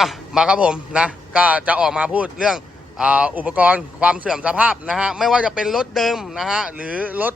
อะมาครับผมนะก็จะออกมาพูดเรื่องอ,อุปกรณ์ความเสื่อมสภาพนะฮะไม่ว่าจะเป็นรถเดิมนะฮะหรือรถ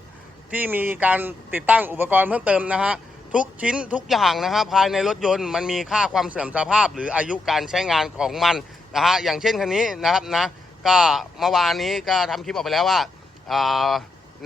ที่มีการติดตั้งอุปกรณ์เพิ่มเติมนะฮะทุกชิ้นทุกอย่างนะฮะภายในรถยนต์มันมีค่าความเสื่อมสภาพ หรืออายุการใช้งานของมันนะฮะอย่างเช่นคันนี้นะครับนะก็เมื่อวานนี้ก็ทำคลิปออกไปแล้วว่า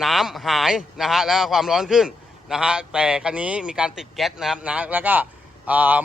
น้ำหายนะฮะแล้วความร้อนขึ้นนะฮะแต่คันนี้มีการติดแก๊สนะครับนะแล้วก็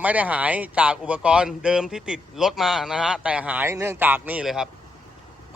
ไม่ได้หายจากอุปกรณ์เดิมที่ติดรถมานะฮะแต่หายเนื่องจากนี่เลยครับ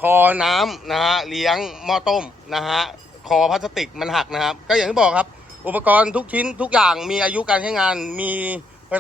คอน้ำนะฮะเลี้ยงหม้อต้มนะฮะคอพลาสติกมันหักนะครับ ก็อย่างที่บอกครับ อุปกรณ์ทุกชิ้นทุกอย่างมีอายุการใช้งานมี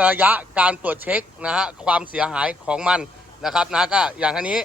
ระยะการตรวจเช็คนะฮะความเสียหายของมันนะครับนะก็อย่างคันนี้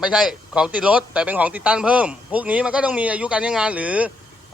ไม่ใช่ของติดรถแต่เป็นของติดตั้งเพิ่ม พวกนี้มันก็ต้องมีอายุการใช้งานหรือ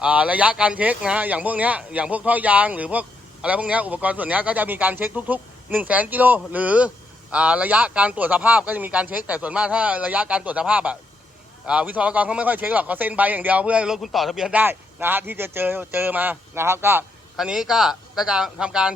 อระยะการเช็คนะฮะอย่างพวกเนี้ยอย่างพวกท่อยางหรือพวก อะไรพวกนี้อุปกรณ์ส่วนนี้ก็จะมีการเช็คทุก ๆ1นึ่งแสนกิโลหรืออระยะการตรวจสภาพก็จะมีการเช็ค แต่ส่วนมากถ้าระยะการตรวจสภาพอะอ่าวิศวกรเขาไม่ค่อยเช็คหรอกเขาเซ็นใบอย่างเดียวเพื่อให้รถคุณต่อทะเบียนได้นะฮะที่จะเจอเจอมานะครับ ก็คันนี้ก็ได้การทำการ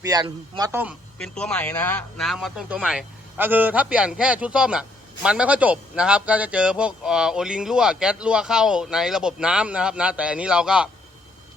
เปลี่ยนมอต้มเป็นตัวใหม่นะฮะนะหม้อต้มตัวใหม่ ก็คือถ้าเปลี่ยนแค่ชุดซ่อมน่ะมันไม่ค่อยจบนะครับ ก็จะเจอพวกโอลิงรั่วแก๊สรั่วเข้าในระบบน้ำนะครับนะแต่อันนี้เราก็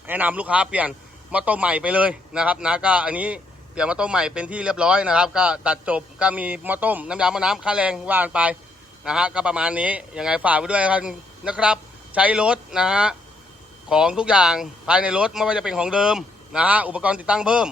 แนะนำลูกค้าเปลี่ยน มอเตอร์ใหม่ไปเลยนะครับนะก็อันนี้เปลี่ยนมอเตอร์ใหม่เป็นที่เรียบร้อยนะครับ ก็ตัดจบก็มีมอเตอร์น้ำยามะน้ำค่าแรงว่านไปนะฮะก็ประมาณนี้ยังไงฝากไว้ด้วยกันนะครับ ใช้รถนะฮะของทุกอย่างภายในรถไม่ว่าจะเป็นของเดิมนะฮะอุปกรณ์ติดตั้งเพิ่ม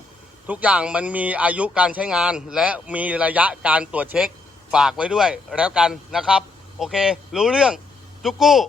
ทุกอย่างมันมีอายุการใช้งาน และมีระยะการตรวจเช็คฝากไว้ด้วยแล้วกันนะครับ โอเค รู้เรื่องจุกกู้